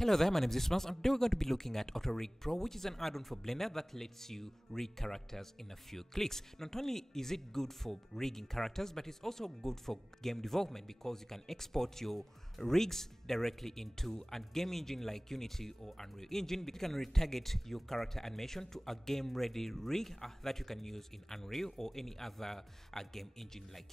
Hello there, my name is Ismas and today we're going to be looking at AutoRig Pro which is an add-on for Blender that lets you rig characters in a few clicks. Not only is it good for rigging characters but it's also good for game development because you can export your rigs directly into a game engine like Unity or Unreal Engine you can retarget your character animation to a game ready rig uh, that you can use in Unreal or any other uh, game engine like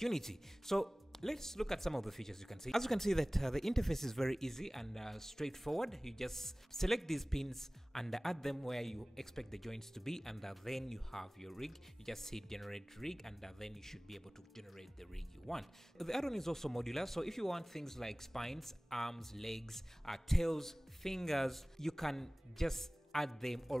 Unity. So let's look at some of the features you can see. As you can see that uh, the interface is very easy and uh, straightforward. You just select these pins and add them where you expect the joints to be and uh, then you have your rig. You just hit generate rig and uh, then you should be able to generate the rig you want. The add-on is also modular so if you want things like spines, arms, legs, uh, tails, fingers, you can just add them or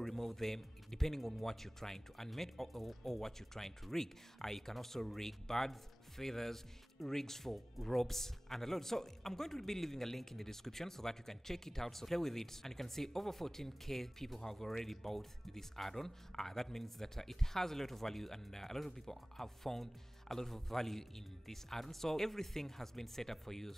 remove them depending on what you're trying to animate or, or, or what you're trying to rig. Uh, you can also rig birds, feathers, rigs for ropes and a lot. So I'm going to be leaving a link in the description so that you can check it out. So play with it and you can see over 14k people have already bought this add-on. Uh, that means that uh, it has a lot of value and uh, a lot of people have found a lot of value in this add-on. So everything has been set up for you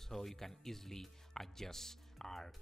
so you can easily adjust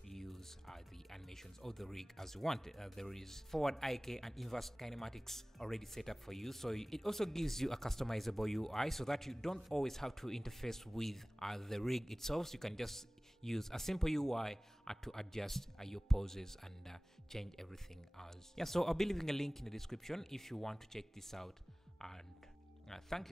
use uh, the animations of the rig as you want. Uh, there is forward IK and inverse kinematics already set up for you. So it also gives you a customizable UI so that you don't always have to interface with uh, the rig itself. So you can just use a simple UI uh, to adjust uh, your poses and uh, change everything as. Yeah, so I'll be leaving a link in the description if you want to check this out and thank you.